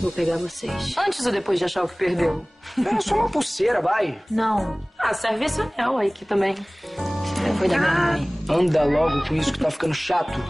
Vou pegar vocês. Antes ou depois de achar o que perdeu? É só uma pulseira, vai. Não. Ah, serve esse anel aí aqui também. Foi da minha mãe. Anda logo com isso que tá ficando chato.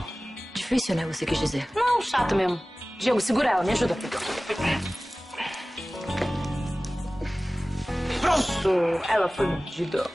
Difícil, né? Você quis dizer. Não, chato mesmo. Diego, segura ela, me ajuda. Pronto, ela foi mordida.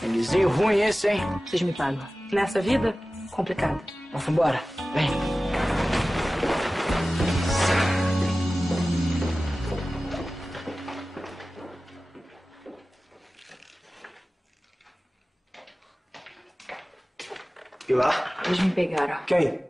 Sanguezinho ruim esse, hein? Vocês me pagam. Nessa vida, complicado. Vamos embora. Vem. E lá? Eles me pegaram. Quem?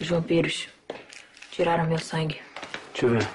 Os vampiros. Tiraram meu sangue. Deixa eu ver.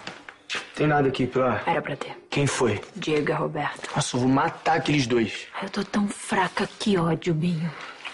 Tem nada aqui, Pilar. Era pra ter. Quem foi? Diego e a Roberta. Nossa, eu vou matar aqueles dois. Eu tô tão fraca. Que ódio, Binho.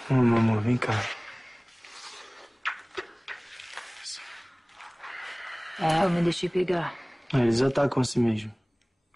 Ô, meu amor, vem cá. É, eu me deixei pegar. Ah, Eles atacam assim mesmo.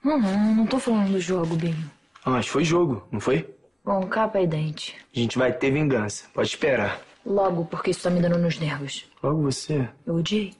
Uhum, não tô falando do jogo, Binho. Ah, mas foi jogo, não foi? Bom, capa e dente. A gente vai ter vingança. Pode esperar. Logo, porque isso tá me dando nos nervos. Logo você. Eu odiei.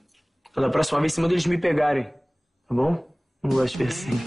Então, da próxima vez, se manda eles me pegarem. Tá bom? Não gosto de ver assim.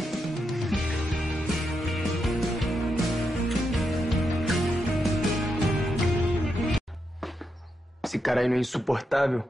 Esse cara aí não é insuportável?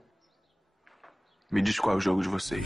Me diz qual é o jogo de vocês.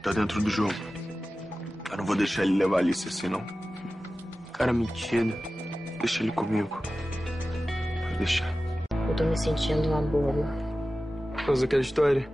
Tá dentro do jogo. Eu não vou deixar ele levar a Alice assim, não. Cara metido. Deixa ele comigo. Pode deixar. Eu tô me sentindo uma boba. Causa daquela história.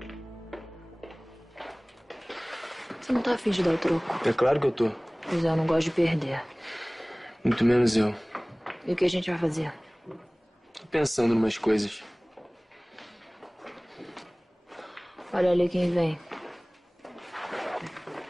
Você não tá afim de dar o troco? É claro que eu tô. Pois é, eu não gosto de perder. Muito menos eu. E o que a gente vai fazer? Tô pensando em umas coisas. Olha ali quem vem.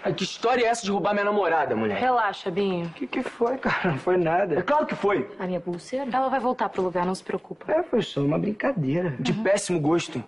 Ah, que história é essa de roubar minha namorada, mulher? Relaxa, Binho. O que, que foi, cara? Não foi nada. É claro que foi. A minha pulseira? Ela vai voltar pro lugar, não se preocupa. É, foi só uma brincadeira. De péssimo gosto.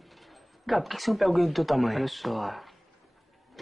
Gato, por que que você não pega alguém do teu tamanho? Olha só.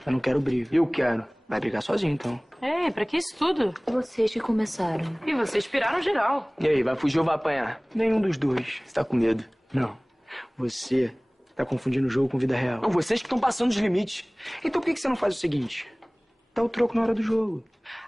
Eu não quero briga. Eu quero. Vai brigar sozinho, então. Ei, pra que isso tudo? Vocês que começaram. E vocês piraram geral. E aí, vai fugir ou vai apanhar? Nenhum dos dois. Você tá com medo? Não. Você tá confundindo o jogo com vida real. Não, vocês que estão passando os limites. Então por que que você não faz o seguinte? Dá o troco na hora do jogo.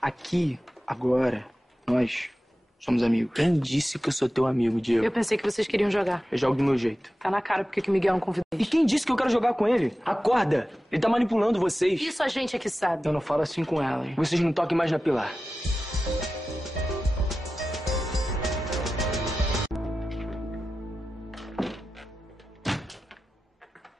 Aqui, agora, nós somos amigos. Quem disse que eu sou teu amigo, Diego? Eu pensei que vocês queriam jogar. Eu jogo do meu jeito. Tá na cara porque que o Miguel não convidou. E quem disse que eu quero jogar com ele? Acorda! Ele tá manipulando vocês. Isso a gente é que sabe. Eu não falo assim com ela, hein? Vocês não toquem mais na Pilar.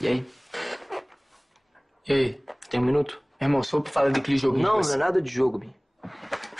E aí? E aí? Tem um minuto? Irmão, só pra falar daquele jogo. Não, não é nada de jogo, Bin.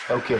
É o quê?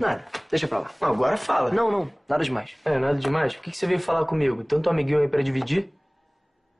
Nada. Deixa pra lá. Não, agora fala. Não, não. Nada demais. É, nada demais. Por que que você veio falar comigo? Tanto amiguinho aí pra dividir?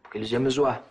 Porque eles iam me zoar.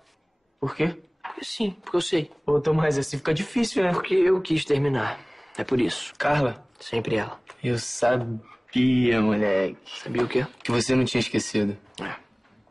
Por quê? Porque sim, porque eu sei. Ô, Tomás, assim fica difícil, né? Porque eu quis terminar. É por isso. Carla, Sempre ela. eu sabia, moleque, Sabia o quê? que você não tinha esquecido. É.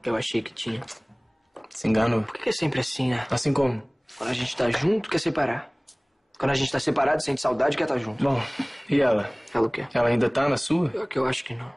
Eu achei que tinha. Se enganou. Por que é sempre assim, né? Assim como? Quando a gente tá junto, quer separar. Quando a gente tá separado, sente saudade, quer tá junto. Bom, e ela? Ela o quê? Ela ainda tá na sua? Pior que eu acho que não.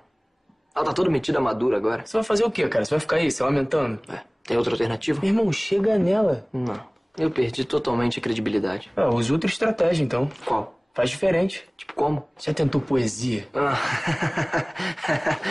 Ela tá toda metida madura agora. Você vai fazer o quê, cara? Você vai ficar aí, se lamentando? É. Tem outra alternativa? Meu irmão, chega nela. Não. Eu perdi totalmente a credibilidade. Ah, use outra estratégia, então. Qual? Faz diferente. Tipo como? Já tentou poesia? Ah.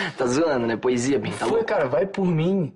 tá zoando, né? Poesia, bem, tá Foi, louco? cara, vai por mim.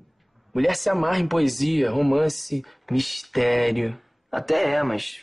Mulher se amarra em poesia, romance, mistério. Até é, mas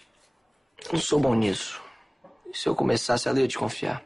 não sou bom nisso. E se eu começasse, ela ia desconfiar.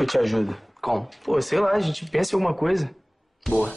Eu te ajudo. Como? Pô, sei lá, a gente pensa em alguma coisa. Boa.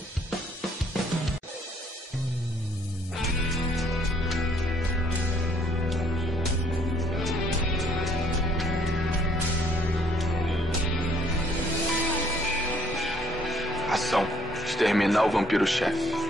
Ação. Exterminar o vampiro-chefe.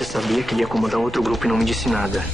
Você sabia que ele ia comandar outro grupo e não me disse nada.